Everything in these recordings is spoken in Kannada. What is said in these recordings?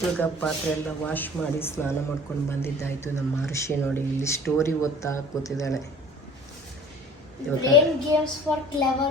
ಇವಾಗ ಪಾತ್ರೆ ಎಲ್ಲ ವಾಶ್ ಮಾಡಿ ಸ್ನಾನ ಮಾಡ್ಕೊಂಡು ಬಂದಿದ್ದಾಯ್ತು. ನಮ್ಮ ಮಹರ್ಷಿ ನೋಡಿ ಇಲ್ಲಿ ಸ್ಟೋರಿ ಓದ್ತಾ ಕೂತಿದ್ದಾಳೆ. games for clever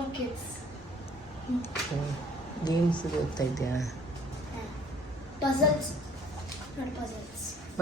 ಗೇಮ್ಸ್ ಓದ್ತಾ ಇದೆಯಾ.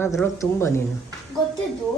ಅದ್ರೊಳಗೆ ತುಂಬ ನೀನು. ಗೊತ್ತಿದ್ದು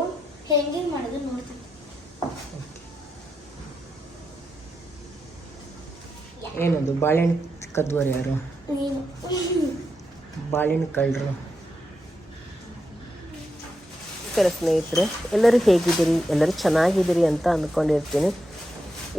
ಹೆಂಗೆ ಮಾಡೋದು ನೋಡ್ತಿದ್ದೆ ಏನದು ಬಾಳೆಹಣ್ಣು ಕದ್ವರು ಯಾರು? ನೀನು. ಬಾಳೆಹಣ್ಣು ಕಳ್ಳರು ನಮಸ್ಕಾರ ಸ್ನೇಹಿತರೆ, ಎಲ್ಲರೂ ಹೇಗಿದ್ದೀರಿ? ಎಲ್ಲರೂ ಚೆನ್ನಾಗಿದ್ದೀರಿ ಅಂತ ಅಂದ್ಕೊಂಡಿರ್ತೀನಿ.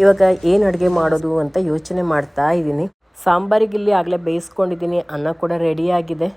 ಇವಾಗ ಏನು ಅಡುಗೆ ಮಾಡೋದು ಅಂತ ಯೋಚನೆ ಮಾಡ್ತಾ ಇದ್ದೀನಿ. ಸಾಂಬಾರಿಗೆ ಇಲ್ಲಿ ಆಗಲೇ ಬೇಯಿಸ್ಕೊಂಡಿದ್ದೀನಿ, ಅನ್ನ ಕೂಡ ರೆಡಿಯಾಗಿದೆ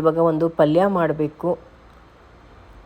ಇವಾಗ ಒಂದು ಪಲ್ಯ ಮಾಡಬೇಕು.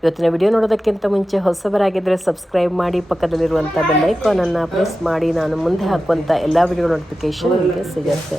ಇವತ್ತಿನ ವಿಡಿಯೋ ನೋಡೋದಕ್ಕಿಂತ ಮುಂಚೆ ಹೊಸಬರಾಗಿದ್ದರೆ ಸಬ್ಸ್ಕ್ರೈಬ್ ಮಾಡಿ ಪಕ್ಕದಲ್ಲಿರುವಂಥ ಬೆಲ್ಲೈಕಾನನ್ನು ಪ್ರೆಸ್ ಮಾಡಿ, ನಾನು ಮುಂದೆ ಹಾಕುವಂಥ ಎಲ್ಲ ವಿಡಿಯೋ ನೋಟಿಫಿಕೇಶನ್ ನಿಮಗೆ ಸಿಗುತ್ತೆ.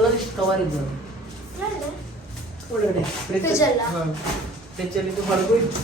ಯಾವ ಇಷ್ಟು ಕವರ್ ಇದ್ದು ಒಳಗಡೆ? ಫ್ರಿಜ್ಜಲ್ಲಿ ಹೊರಗೂ ಇತ್ತು.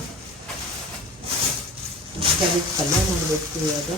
ಪಲ್ಯ ಮಾಡಬೇಕು ಇವಾಗ.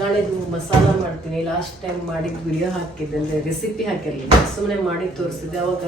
ನಾಳೆದು ಮಸಾಲ ಮಾಡ್ತೀನಿ. ಲಾಸ್ಟ್ ಟೈಮ್ ಮಾಡಿದ ವಿಡಿಯೋ ಹಾಕಿದ್ದೆ. ಅಂದರೆ ರೆಸಿಪಿ ಹಾಕಿರಲಿಲ್ಲ. ಸುಮ್ಮನೆ ಮಾಡಿ ತೋರಿಸಿದ್ದೆ. ಅವಾಗ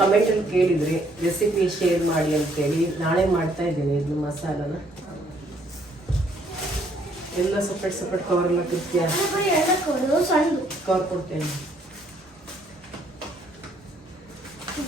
ಕಮೆಂಟಲ್ಲಿ ಕೇಳಿದ್ರಿ. ರೆಸಿಪಿ ಶೇರ್ ಮಾಡಿ ಅಂತೇಳಿ. ನಾಳೆ ಮಾಡ್ತಾ ಇದ್ದೀನಿ ಇದು ಮಸಾಲನ. ಎಲ್ಲ ಸಪ್ರೇಟ್ ಸಪ್ರೇಟ್ ಕವರ್ ಎಲ್ಲ ಕೃತ್ಯ ಕವರ್ ಕೊಡ್ತೇನೆ.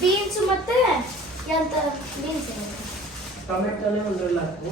ಬೀನ್ಸ್ ಮತ್ತೆ ಎಂತ ಬೀನ್ಸ್ ಟೊಮೆಟೊನೇ ಒಂದ್ರಲ್ಲಿ ಹಾಕು.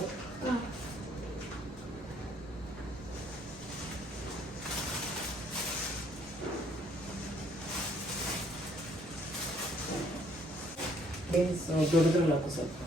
ಬೀನ್ಸ್ ದೊಡ್ಡದ್ರಲ್ಲಿ ಹಾಕು ಸ್ವಲ್ಪ.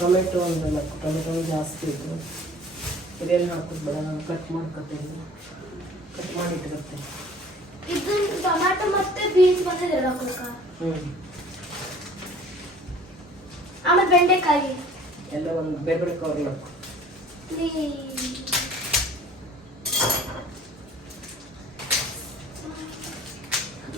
ಟೊಮೆಟೊ ಒಂದ್ರಲ್ಲಿ ಹಾಕು. ಟೊಮೆಟೊ ಜಾಸ್ತಿ ಇತ್ತು. ಇದೇನು ಹಾಕೋದು ಬೇಡ ನಾನು ಕಟ್ ಮಾಡ್ಕೊತೀನಿ. ಕಟ್ ಮಾಡಿ ಇಟ್ಕೊತೀನಿ ಇದು ಟೊಮ್ಯಾಟೊ ಮತ್ತೆ ಬೀನ್ಸ್ ಮತ್ತೆ ಇದೆಲ್ಲ ಹಾಕೋಕ ಹ್ಞೂ ಆಮೇಲೆ ಬೆಂಡೆಕಾಯಿ. ಎಲ್ಲ ಒಂದು ಬೇರೆ ಬೇರೆ ಕವರ್ ಮಾಡ್ಕೊ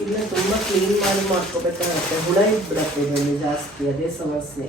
ಇದನ್ನ ತುಂಬ ಕ್ಲೀನ್ ಮಾಡಿ ಮಾಡ್ಕೋಬೇಕಾಗತ್ತೆ. ಹುಳ ಇದ್ಬಿಡತ್ತೆ ಇದರಲ್ಲಿ ಜಾಸ್ತಿ ಅದೇ ಸಮಸ್ಯೆ.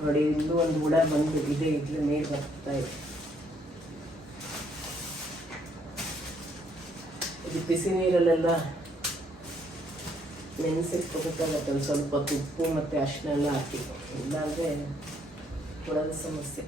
ನೋಡಿ ಇಲ್ಲೂ ಒಂದು ಹುಳ ಬಂದ್ಬಿಟ್ಟಿದೆ ಇದ್ರ ಮೇಲೆ ಬರ್ತಾ ಇದೆ. ಇದು ಬಿಸಿ ನೀರಲ್ಲೆಲ್ಲ ನೆನೆಸಿಟ್ಕೋಬೇಕಾಗತ್ತೆ ಒಂದು ಸ್ವಲ್ಪ ಉಪ್ಪು ಮತ್ತು ಅರಿಶಿನ ಎಲ್ಲ ಹಾಕಿ. ಇಲ್ಲಾಂದರೆ ಹುಳದ ಸಮಸ್ಯೆ.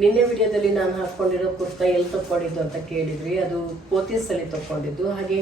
ನಿನ್ನೆ ವಿಡಿಯೋದಲ್ಲಿ ನಾನು ಹಾಕೊಂಡಿರೋ ಕುರ್ತಾ ಎಲ್ಲಿ ತಗೊಂಡಿದ್ದು ಅಂತ ಕೇಳಿದ್ರಿ, ಅದು ಪೋತೀಸಲ್ಲಿ ತಗೊಂಡಿದ್ದು ಹಾಗೆ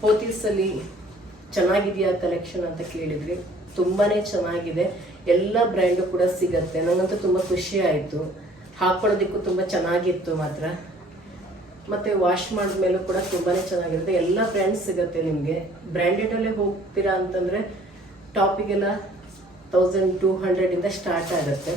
ಪೋತೀಸಲ್ಲಿ ಚೆನ್ನಾಗಿದೆಯಾ ಕಲೆಕ್ಷನ್ ಅಂತ ಕೇಳಿದ್ರಿ. ತುಂಬಾನೇ ಚೆನ್ನಾಗಿದೆ. ಎಲ್ಲ ಬ್ರ್ಯಾಂಡು ಕೂಡ ಸಿಗತ್ತೆ. ನನಗಂತೂ ತುಂಬ ಖುಷಿ ಆಯಿತು. ಹಾಕೊಳ್ಳೋದಕ್ಕೂ ತುಂಬ ಚೆನ್ನಾಗಿತ್ತು ಮಾತ್ರ. ಮತ್ತೆ ವಾಶ್ ಮಾಡಿದ್ಮೇಲೂ ಕೂಡ ತುಂಬಾ ಚೆನ್ನಾಗಿರುತ್ತೆ. ಎಲ್ಲ ಬ್ರ್ಯಾಂಡ್ ಸಿಗುತ್ತೆ ನಿಮಗೆ. ಬ್ರ್ಯಾಂಡೆಡಲ್ಲೇ ಹೋಗ್ತೀರಾ ಅಂತಂದ್ರೆ ಟಾಪಿಗೆಲ್ಲ ತೌಸಂಡ್ ಟೂ ಹಂಡ್ರೆಡಿಂದ ಸ್ಟಾರ್ಟ್ ಆಗುತ್ತೆ.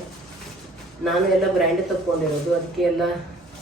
ನಾನು ಎಲ್ಲ ಬ್ರ್ಯಾಂಡ್ ತೊಗೊಂಡಿರೋದು ಅದಕ್ಕೆ ಎಲ್ಲ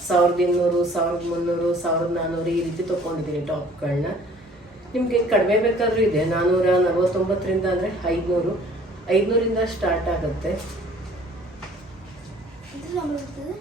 ಸಾವಿರದ ಇನ್ನೂರು, ಸಾವಿರದ ಮುನ್ನೂರು, ಸಾವಿರದ ನಾನ್ನೂರು ಈ ರೀತಿ ತೊಗೊಂಡಿದ್ದೀನಿ ಟಾಪ್ಗಳನ್ನ ನಿಮಗೆ ಕಡಿಮೆ ಬೇಕಾದರೂ ಇದೆ. ನಾನ್ನೂರ ನಲವತ್ತೊಂಬತ್ತರಿಂದ ಅಂದರೆ ಐದುನೂರು. ಐದುನೂರಿಂದ ಸ್ಟಾರ್ಟ್ ಆಗುತ್ತೆ. ಮಾಡ್ತದೆ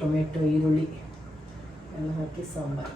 ಟೊಮೆಟೊ ಈರುಳ್ಳಿ ಎಲ್ಲ ಹಾಕಿ ಸಾಂಬಾರು.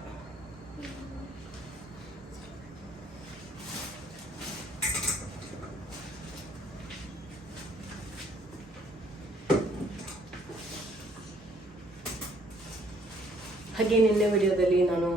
ಹಾಗೆ ನಿನ್ನೆ ವಿಡಿಯೋದಲ್ಲಿ ನಾನು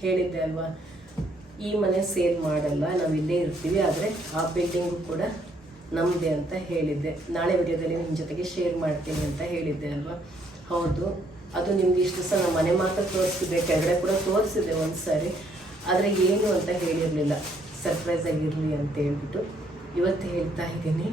ಹೇಳಿದ್ದೆ ಅಲ್ವಾ ಈ ಮನೆ ಸೇಲ್ ಮಾಡಲ್ಲ ನಾವು ಇಲ್ಲೇ ಇರ್ತೀವಿ ಆದರೆ ಆ ಬಿಲ್ಡಿಂಗು ಕೂಡ ನಮ್ಮದೇ ಅಂತ ಹೇಳಿದ್ದೆ. ನಾಳೆ ವಿಡಿಯೋದಲ್ಲಿ ನಿಮ್ಮ ಜೊತೆಗೆ ಶೇರ್ ಮಾಡ್ತೀನಿ ಅಂತ ಹೇಳಿದ್ದೆ ಅಲ್ವಾ? ಹೌದು. ಅದು ನಿಮ್ಗೆ ಇಷ್ಟು ಸಹ ನಮ್ಮ ಮನೆ ಮಾತ್ರ ತೋರಿಸಿದ್ದೆ ಕೆಳಗಡೆ ಕೂಡ ತೋರಿಸಿದೆ ಒಂದು ಸಾರಿ ಆದರೆ ಏನು ಅಂತ ಹೇಳಿರಲಿಲ್ಲ. ಸರ್ಪ್ರೈಸ್ ಆಗಿರಲಿ ಅಂತ ಹೇಳ್ಬಿಟ್ಟು ಇವತ್ತು ಹೇಳ್ತಾ ಇದ್ದೀನಿ.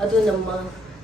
ಅದು ನಮ್ಮ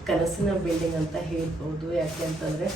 ಕನಸಿನ ಬಿಲ್ಡಿಂಗ್ ಅಂತ ಹೇಳ್ಬೋದು. ಯಾಕೆ ಅಂತಂದರೆ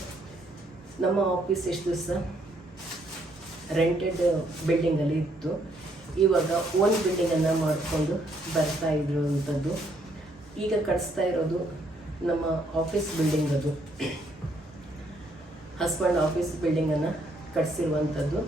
ನಮ್ಮ ಆಫೀಸ್ ಎಷ್ಟು ದಿವಸ ರೆಂಟೆಡ್ ಬಿಲ್ಡಿಂಗಲ್ಲಿ ಇತ್ತು. ಇವಾಗ ಓನ್ ಬಿಲ್ಡಿಂಗನ್ನು ಮಾಡಿಕೊಂಡು ಬರ್ತಾ ಇದ್ರು ಈಗ ಕಟ್ಸ್ತಾ ಇರೋದು ನಮ್ಮ ಆಫೀಸ್ ಬಿಲ್ಡಿಂಗ್ ಅದು. ಹಸ್ಬೆಂಡ್ ಆಫೀಸ್ ಬಿಲ್ಡಿಂಗನ್ನು ಕಟ್ಸಿರುವಂಥದ್ದು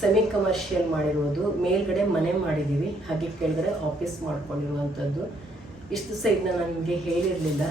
ಸೆಮಿ ಕಮರ್ಷಿಯಲ್ ಮಾಡಿರುವುದು ಮೇಲ್ಗಡೆ ಮನೆ ಮಾಡಿದ್ದೀವಿ ಹಾಗೆ ಕೆಳಗಡೆ ಆಫೀಸ್ ಮಾಡ್ಕೊಂಡಿರುವಂಥದ್ದು ಇಷ್ಟು ಸೈಡ್ ಇದನ್ನ ನನಗೆ ಹೇಳಿರಲಿಲ್ಲ.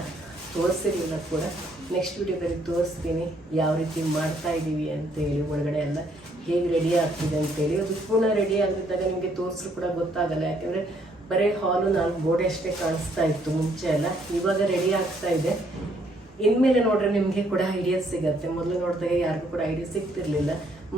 ತೋರಿಸಿರ್ಲಿಲ್ಲ ಕೂಡ. ನೆಕ್ಸ್ಟ್ ವಿಡಿಯೋದಲ್ಲಿ ತೋರಿಸ್ತೀನಿ ಯಾವ ರೀತಿ ಮಾಡ್ತಾ ಇದ್ದೀವಿ ಅಂತೇಳಿ ಒಳಗಡೆ ಎಲ್ಲ ಹೇಗೆ ರೆಡಿ ಆಗ್ತಿದೆ ಅಂತೇಳಿ ಅದು ಪೂರ್ಣ ರೆಡಿ ಆಗಿದ್ದಾಗ ನಿಮಗೆ ತೋರಿಸ್ರು ಕೂಡ ಗೊತ್ತಾಗಲ್ಲ. ಯಾಕೆಂದರೆ ಬರೀ ಹಾಲು ನಾನು ಗೋಡೆ ಅಷ್ಟೇ ಕಾಣಿಸ್ತಾ ಇತ್ತು ಮುಂಚೆ ಎಲ್ಲ. ಇವಾಗ ರೆಡಿ ಆಗ್ತಾ ಇದೆ. ಇನ್ಮೇಲೆ ನೋಡ್ರೆ ನಿಮಗೆ ಕೂಡ ಐಡಿಯಾ ಸಿಗತ್ತೆ. ಮೊದಲು ನೋಡಿದಾಗ ಯಾರಿಗೂ ಕೂಡ ಐಡಿಯಾ ಸಿಗ್ತಿರ್ಲಿಲ್ಲ.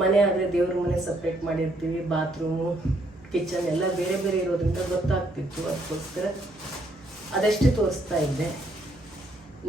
ಮನೆ ಆದರೆ ದೇವ್ರ ಮನೆ ಸಪ್ರೇಟ್ ಮಾಡಿರ್ತೀವಿ. ಬಾತ್ರೂಮು ಕಿಚನ್ ಎಲ್ಲ ಬೇರೆ ಬೇರೆ ಇರೋದ್ರಿಂದ ಗೊತ್ತಾಗ್ತಿತ್ತು. ಅದಕ್ಕೋಸ್ಕರ ಅದಷ್ಟೇ ತೋರಿಸ್ತಾ ಇದ್ದೆ.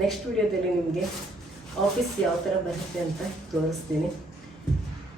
ನೆಕ್ಸ್ಟ್ ವಿಡಿಯೋದಲ್ಲಿ ನಿಮಗೆ ಆಫೀಸ್ ಯಾವ ಥರ ಬರುತ್ತೆ ಅಂತ ತೋರಿಸ್ತೀನಿ.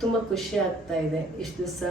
ತುಂಬ ಖುಷಿ ಆಗ್ತಾ ಇದೆ. ಇಷ್ಟು ದಿವಸ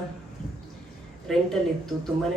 ರೆಂಟಲ್ಲಿತ್ತು ತುಂಬಾ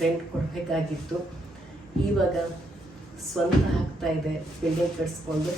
ರೆಂಟ್ ಕೊಡಬೇಕಾಗಿತ್ತು. ಇವಾಗ ಸ್ವಂತ ಆಗ್ತಾ ಇದೆ ಬಿಲ್ಡಿಂಗ್ ಕಟ್ಸ್ಕೊಂಡು.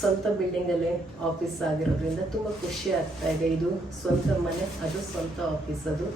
ಸ್ವಂತ ಬಿಲ್ಡಿಂಗಲ್ಲೇ ಆಫೀಸ್ ಆಗಿರೋದ್ರಿಂದ ತುಂಬ ಖುಷಿ ಆಗ್ತಾ ಇದೆ. ಇದು ಸ್ವಂತ ಮನೆ, ಅದು ಸ್ವಂತ ಆಫೀಸ್ ಅದು.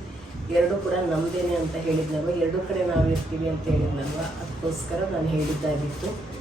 ಎರಡೂ ಕೂಡ ನಮ್ಮದೇನೆ ಅಂತ ಹೇಳಿದ್ನಲ್ವ? ಎರಡು ಕಡೆ ನಾವು ಇರ್ತೀವಿ ಅಂತ ಹೇಳಿದ್ನಲ್ವ? ಅದಕ್ಕೋಸ್ಕರ ನಾನು ಹೇಳಿದ್ದಾಗಿತ್ತು.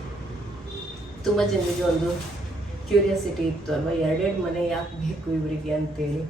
ತುಂಬ ಜನರಿಗೆ ಒಂದು ಕ್ಯೂರಿಯಾಸಿಟಿ ಇತ್ತು ಅಲ್ವಾ? ಎರಡೆರಡು ಮನೆ ಯಾಕೆ ಬೇಕು ಇವರಿಗೆ ಅಂತೇಳಿ.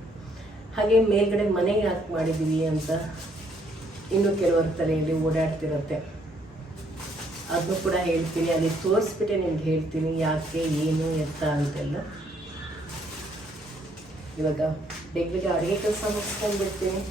ಹಾಗೆ ಮೇಲ್ಗಡೆ ಮನೆ ಯಾಕೆ ಮಾಡಿದ್ದೀವಿ ಅಂತ ಇನ್ನು ಕೆಲವರ ತಲೆಯಲ್ಲಿ ಓಡಾಡ್ತಿರತ್ತೆ. ಅದನ್ನು ಕೂಡ ಹೇಳ್ತೀನಿ, ಅಲ್ಲಿ ತೋರಿಸ್ಬಿಟ್ಟೆ ನಿಮ್ಗೆ ಹೇಳ್ತೀನಿ, ಯಾಕೆ, ಏನು ಎತ್ತ ಅಂತೆಲ್ಲ. ಇವಾಗ ಬೇಗ ಬೇಗ ಅಡುಗೆ ಕೆಲಸ ಮುಗಿಸ್ಕೊಂಡ್ಬಿಡ್ತೀನಿ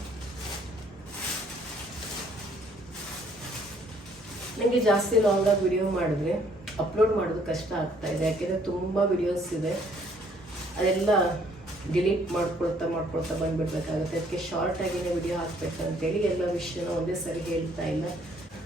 ನನಗೆ ಜಾಸ್ತಿ ಲಾಂಗಾಗಿ ವಿಡಿಯೋ ಮಾಡಿದ್ರೆ ಅಪ್ಲೋಡ್ ಮಾಡೋದು ಕಷ್ಟ ಆಗ್ತಾ ಇದೆ. ಯಾಕೆಂದರೆ ತುಂಬ ವಿಡಿಯೋಸ್ ಇದೆ. ಅದೆಲ್ಲ ಡಿಲೀಟ್ ಮಾಡ್ಕೊಳ್ತಾ ಮಾಡ್ಕೊಳ್ತಾ ಬಂದುಬಿಡ್ಬೇಕಾಗುತ್ತೆ. ಅದಕ್ಕೆ ಶಾರ್ಟ್ ಆಗಿನೇ ವಿಡಿಯೋ ಹಾಕ್ಬೇಕಂತೇಳಿ ಎಲ್ಲ ವಿಷಯನ ಒಂದೇ ಸರಿ ಹೇಳ್ತಾ ಇಲ್ಲ.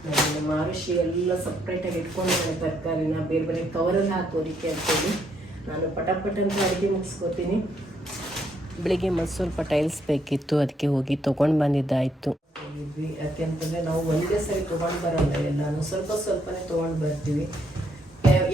ನಾನು ಮಾರುಷಿ ಎಲ್ಲ ಸಪ್ರೇಟಾಗಿ ಇಟ್ಕೊಂಡಿದ್ದೇನೆ ತರಕಾರಿನ. ಬೇರೆ ಬೇರೆ ಕವರಲ್ಲಿ ಹಾಕೋದಕ್ಕೆ ಅಂತೇಳಿ ನಾನು ಪಟ ಪಟ ಅಂತ ಅಡುಗೆ ಮುಗಿಸ್ಕೋತೀನಿ. ಬೆಳಿಗ್ಗೆ ಮತ್ತು ಸ್ವಲ್ಪ ಟೈಲ್ಸ್ ಬೇಕಿತ್ತು. ಅದಕ್ಕೆ ಹೋಗಿ ತೊಗೊಂಡು ಬಂದಿದ್ದಾಯಿತು. ಯಾಕೆಂತಂದರೆ ನಾವು ಒಂದೇ ಸರಿ ತೊಗೊಂಡು ಬರೋಲ್ಲ ಎಲ್ಲಾನು. ಸ್ವಲ್ಪ ಸ್ವಲ್ಪನೇ ತೊಗೊಂಡು ಬರ್ತೀವಿ.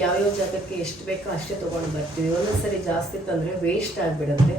ಯಾವ್ಯಾವ ಜಾಗಕ್ಕೆ ಎಷ್ಟು ಬೇಕೋ ಅಷ್ಟೇ ತೊಗೊಂಡು ಬರ್ತೀವಿ. ಒಂದೊಂದ್ಸರಿ ಜಾಸ್ತಿ ತಂದರೆ ವೇಸ್ಟ್ ಆಗಿಬಿಡುತ್ತೆ.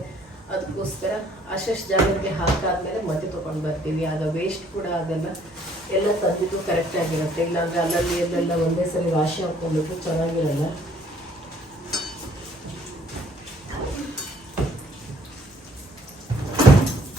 ಅದಕ್ಕೋಸ್ಕರ ಅಷ್ಟು ಜಾಗಕ್ಕೆ ಹಾಕಾದ್ಮೇಲೆ ಮತ್ತೆ ತೊಗೊಂಡು ಬರ್ತೀವಿ. ಆಗ ವೇಸ್ಟ್ ಕೂಡ ಆಗಲ್ಲ ಎಲ್ಲ ತಂದಿದ್ದು ಕರೆಕ್ಟ್ ಆಗಿರುತ್ತೆ. ಇಲ್ಲಾಂದ್ರೆ ಅಲ್ಲಲ್ಲಿ ಎಲ್ಲೆಲ್ಲ ಒಂದೇ ಸರಿ ವಾಶಿ ಹಾಕ್ಕೊಂಡ್ಬಿಟ್ಟು ಚೆನ್ನಾಗಿರಲ್ಲ.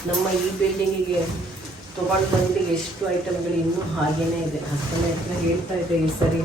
ನಮ್ಮ ಈ ಬಿಲ್ಡಿಂಗಿಗೆ ತೊಗೊಂಡು ಬಂದು ಎಷ್ಟು ಐಟಮ್ಗಳು ಇನ್ನೂ ಹಾಗೇನೇ ಇದೆ. ಹತ್ರ ಹೇಳ್ತಾ ಇದೆ ಈ ಸರಿ.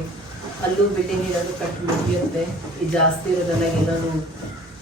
ಅಲ್ಲೂ ಬಿಲ್ಡಿಂಗ್ ಏನಾದರೂ ಕಟ್ ಮುಗಿಯುತ್ತೆ. ಈ ಜಾಸ್ತಿ ಇರೋದೆಲ್ಲ ಏನಾದ್ರು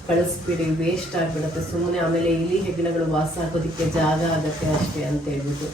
ಕಳಿಸ್ಬಿಡಿ ವೇಸ್ಟ್ ಆಗಿಬಿಡುತ್ತೆ. ಸುಮ್ಮನೆ ಆಮೇಲೆ ಇಲಿ ಹೆಗ್ಗಣಗಳು ವಾಸ ಹಾಕೋದಕ್ಕೆ ಜಾಗ ಆಗುತ್ತೆ ಅಷ್ಟೇ ಅಂತ ಹೇಳ್ಬಿಟ್ಟು.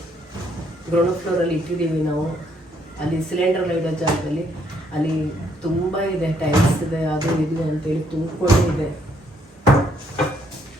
ಗ್ರೌಂಡ್ ಫ್ಲೋರಲ್ಲಿ ಇಟ್ಟಿದ್ದೀವಿ ನಾವು. ಅಲ್ಲಿ ಸಿಲಿಂಡರ್ ಇಡೋ ಜಾಗದಲ್ಲಿ. ಅಲ್ಲಿ ತುಂಬ ಇದೆ ಟೈಲ್ಸ್ ಇದೆ, ಅದು ಇದು ಅಂತೇಳಿ ತುಂಬಿಕೊಂಡೇ ಇದೆ.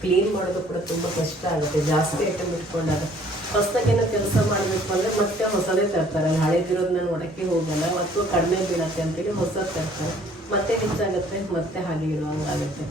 ಕ್ಲೀನ್ ಮಾಡೋದು ಕೂಡ ತುಂಬ ಕಷ್ಟ ಆಗುತ್ತೆ. ಜಾಸ್ತಿ ಐಟಮ್ ಇಟ್ಕೊಂಡಾಗ. ಹೊಸದಾಗೇನೋ ಕೆಲಸ ಮಾಡಬೇಕು ಅಂದರೆ ಮತ್ತೆ ಹೊಸದೇ ತರ್ತಾರೆ. ಅಲ್ಲಿ ಹಳೇದಿರೋದನ್ನ ನೋಡೋಕ್ಕೆ ಹೋಗಲ್ಲ, ಮತ್ತು ಕಡಿಮೆ ಬೀಳತ್ತೆ ಅಂತೇಳಿ ಹೊಸದು ತರ್ತಾರೆ. ಮತ್ತೆ ಹೆಚ್ಚಾಗುತ್ತೆ, ಮತ್ತೆ ಹಾಗೆ ಇಡುವಂಗಾಗುತ್ತೆ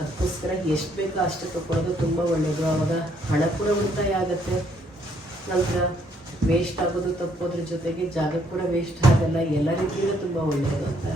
ಅದಕ್ಕೋಸ್ಕರ ಎಷ್ಟು ಬೇಕೋ ಅಷ್ಟು ತಗೊಳ್ಳೋದು ತುಂಬ ಒಳ್ಳೆಯದು ಆವಾಗ ಹಣ ಕೂಡ ಉಳಿತಾಯ ಆಗುತ್ತೆ. ನಂತರ ವೇಸ್ಟ್ ಆಗೋದು ತಪ್ಪೋದ್ರ ಜೊತೆಗೆ ಜಾಗ ಕೂಡ ವೇಸ್ಟ್ ಆಗಲ್ಲ. ಎಲ್ಲ ರೀತಿಯಿಂದ ತುಂಬ ಒಳ್ಳೆಯದು ಅಂತ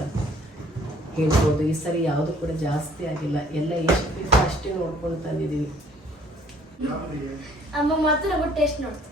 ಹೇಳ್ಬೋದು. ಈ ಸರಿ ಯಾವುದು ಕೂಡ ಜಾಸ್ತಿ ಆಗಿಲ್ಲ. ಎಲ್ಲ ಎಷ್ಟು ಬೇಕೋ ಅಷ್ಟೇ ನೋಡ್ಕೊಂಡು ತಂದಿದ್ದೀವಿ. ಅಮ್ಮ ಮಾತ್ರ ನಮ್ಮ ಟೇಸ್ಟ್ ನೋಡ್ತಾರೆ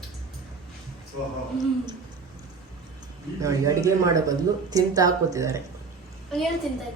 ನೋಡಿ ಅಡುಗೆ ಮಾಡೋ ಬದಲು ತಿಂತ ಹಾಕೋತಿದ್ದಾರೆ ಏನು ತಿಂತಾ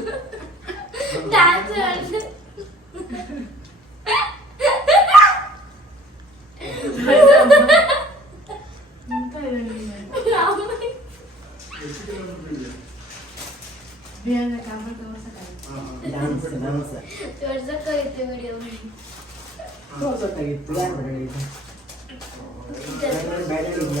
ಇಲ್ಲ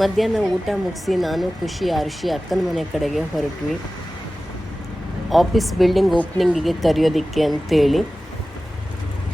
ಮಧ್ಯಾಹ್ನ ಊಟ ಮುಗಿಸಿ ನಾನು ಖುಷಿ ಆರುಷಿ ಅಕ್ಕನ ಮನೆ ಕಡೆಗೆ ಹೊರಟ್ವಿ. ಆಫೀಸ್ ಬಿಲ್ಡಿಂಗ್ ಓಪನಿಂಗಿಗೆ ಕರೆಯೋದಿಕ್ಕೆ ಅಂತೇಳಿ.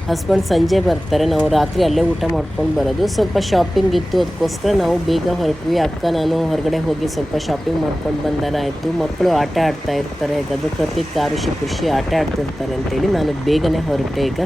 ಹಸ್ಬೆಂಡ್ ಸಂಜೆ ಬರ್ತಾರೆ, ನಾವು ರಾತ್ರಿ ಅಲ್ಲೇ ಊಟ ಮಾಡ್ಕೊಂಡು ಬರೋದು. ಸ್ವಲ್ಪ ಶಾಪಿಂಗ್ ಇತ್ತು, ಅದಕ್ಕೋಸ್ಕರ ನಾವು ಬೇಗ ಹೊರಟ್ವಿ. ಅಕ್ಕ ನಾನು ಹೊರಗಡೆ ಹೋಗಿ ಸ್ವಲ್ಪ ಶಾಪಿಂಗ್ ಮಾಡ್ಕೊಂಡು ಬಂದನಾಯಿತು. ಮಕ್ಕಳು ಆಟ ಆಡ್ತಾ ಇರ್ತಾರೆ ಗದ್ರ ಪ್ರತೀಕ್ ಖುಷಿ ಖುಷಿ ಆಟ ಆಡ್ತಿರ್ತಾರೆ ಅಂತೇಳಿ ನಾನು ಬೇಗನೆ ಹೊರಟೆ ಈಗ.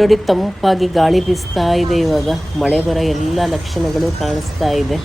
ನೋಡಿ, ತಂಪಾಗಿ ಗಾಳಿ ಬೀಸ್ತಾ ಇದೆ ಇವಾಗ. ಮಳೆ ಬರೋ ಎಲ್ಲ ಲಕ್ಷಣಗಳು ಕಾಣಿಸ್ತಾ ಇದೆ.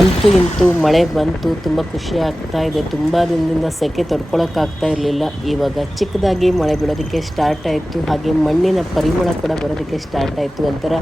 ಅಂತೂ ಇಂತೂ ಮಳೆ ಬಂತು, ತುಂಬ ಖುಷಿ ಆಗ್ತಾ ಇದೆ. ತುಂಬ ದಿನದಿಂದ ಸೆಕೆ ತೊಡ್ಕೊಳ್ಳೋಕ್ಕಾಗ್ತಾ ಇರಲಿಲ್ಲ. ಇವಾಗ ಚಿಕ್ಕದಾಗಿ ಮಳೆ ಬೀಳೋದಕ್ಕೆ ಸ್ಟಾರ್ಟ್ ಆಯಿತು. ಹಾಗೆ ಮಣ್ಣಿನ ಪರಿಮಳ ಕೂಡ ಬರೋದಕ್ಕೆ ಸ್ಟಾರ್ಟ್ ಆಯಿತು. ಒಂಥರ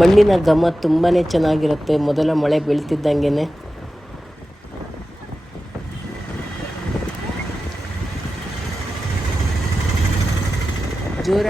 ಮಣ್ಣಿನ ಘಮ ತುಂಬಾ ಚೆನ್ನಾಗಿರುತ್ತೆ. ಮೊದಲ ಮಳೆ ಬೀಳ್ತಿದ್ದಂಗೆ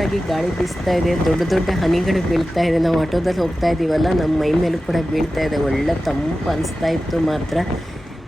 ಜೋರಾಗಿ ಗಾಳಿ ಬೀಸ್ತಾ ಇದೆ, ದೊಡ್ಡ ದೊಡ್ಡ ಹನಿಗಳು ಬೀಳ್ತಾ ಇದೆ. ನಾವು ಆಟೋದಲ್ಲಿ ಹೋಗ್ತಾ ಇದ್ದೀವಲ್ಲ ನಮ್ಮ ಮೈ ಮೇಲೂ ಕೂಡ ಬೀಳ್ತಾ ಇದೆ. ಒಳ್ಳೆ ತಂಪು ಅನಿಸ್ತಾ ಇತ್ತು ಮಾತ್ರ.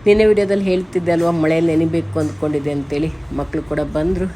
ನಿನ್ನೆ ವಿಡಿಯೋದಲ್ಲಿ ಹೇಳ್ತಿದ್ದೆ ಅಲ್ವಾ, ಮಳೆ ನೆನಿಬೇಕು ಅಂದ್ಕೊಂಡಿದ್ದೆ ಅಂತೇಳಿ. ಮಕ್ಕಳು ಕೂಡ ಬಂದರು.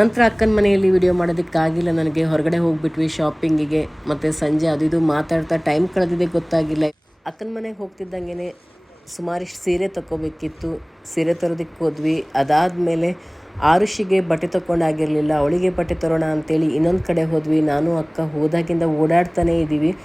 ನಂತರ ಅಕ್ಕನ ಮನೆಯಲ್ಲಿ ವಿಡಿಯೋ ಮಾಡೋದಕ್ಕಾಗಿಲ್ಲ, ನನಗೆ ಹೊರಗಡೆ ಹೋಗ್ಬಿಟ್ವಿ ಶಾಪಿಂಗಿಗೆ. ಮತ್ತು ಸಂಜೆ ಅದು ಇದು ಮಾತಾಡ್ತಾ ಟೈಮ್ ಕಳೆದಿದೆ, ಗೊತ್ತಾಗಿಲ್ಲ. ಅಕ್ಕನ ಮನೆಗೆ ಹೋಗ್ತಿದ್ದಂಗೆ ಸುಮಾರಿಷ್ಟು ಸೀರೆ ತಗೋಬೇಕಿತ್ತು ಸೀರೆ ತರೋದಕ್ಕೆ ಹೋದ್ವಿ. ಅದಾದಮೇಲೆ ಆರುಷಿಗೆ ಬಟ್ಟೆ ತಗೊಂಡಾಗಿರಲಿಲ್ಲ ಅವಳಿಗೆ ಬಟ್ಟೆ ತರೋಣ ಅಂತೇಳಿ ಇನ್ನೊಂದು ಕಡೆ ಹೋದ್ವಿ. ನಾನು, ಅಕ್ಕ ಹೋದಾಗಿಂದ ಓಡಾಡ್ತಾನೇ ಇದ್ದೀವಿ.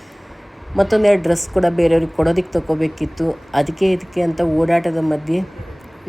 ಮತ್ತೊಂದೆರಡು ಡ್ರೆಸ್ ಕೂಡ ಬೇರೆಯವ್ರಿಗೆ ಕೊಡೋದಕ್ಕೆ ತಗೋಬೇಕಿತ್ತು ಅದಕ್ಕೆ ಇದಕ್ಕೆ ಅಂತ ಓಡಾಟದ ಮಧ್ಯೆ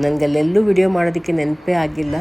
ನನಗೆ ಅಲ್ಲೆಲ್ಲೂ ವಿಡಿಯೋ ಮಾಡೋದಕ್ಕೆ ನೆನಪೇ ಆಗಿಲ್ಲ.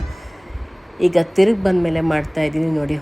ಈಗ ತಿರುಗಿ ಬಂದ ಮೇಲೆ ಮಾಡ್ತಾ ಇದ್ದೀನಿ ನೋಡಿ.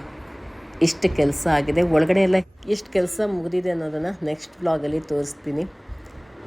ಇಷ್ಟು ಕೆಲಸ ಆಗಿದೆ. ಒಳಗಡೆ ಎಲ್ಲ ಎಷ್ಟು ಕೆಲಸ ಮುಗಿದಿದೆ ಅನ್ನೋದನ್ನು ನೆಕ್ಸ್ಟ್ ವ್ಲಾಗಲ್ಲಿ ತೋರಿಸ್ತೀನಿ.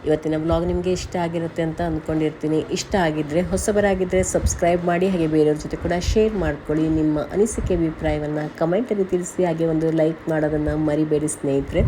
ಇವತ್ತಿನ ಬ್ಲಾಗ್ ನಿಮಗೆ ಇಷ್ಟ ಆಗಿರುತ್ತೆ ಅಂತ ಅಂದ್ಕೊಂಡಿರ್ತೀನಿ ಇಷ್ಟ ಆಗಿದ್ದರೆ ಹೊಸಬರಾಗಿದ್ದರೆ ಸಬ್ಸ್ಕ್ರೈಬ್ ಮಾಡಿ, ಹಾಗೆ ಬೇರೆಯವ್ರ ಜೊತೆ ಕೂಡ ಶೇರ್ ಮಾಡ್ಕೊಳ್ಳಿ. ನಿಮ್ಮ ಅನಿಸಿಕೆ, ಅಭಿಪ್ರಾಯವನ್ನು ಕಮೆಂಟಲ್ಲಿ ತಿಳಿಸಿ, ಹಾಗೆ ಒಂದು ಲೈಕ್ ಮಾಡೋದನ್ನು ಮರಿಬೇಡಿ ಸ್ನೇಹಿತರೆ.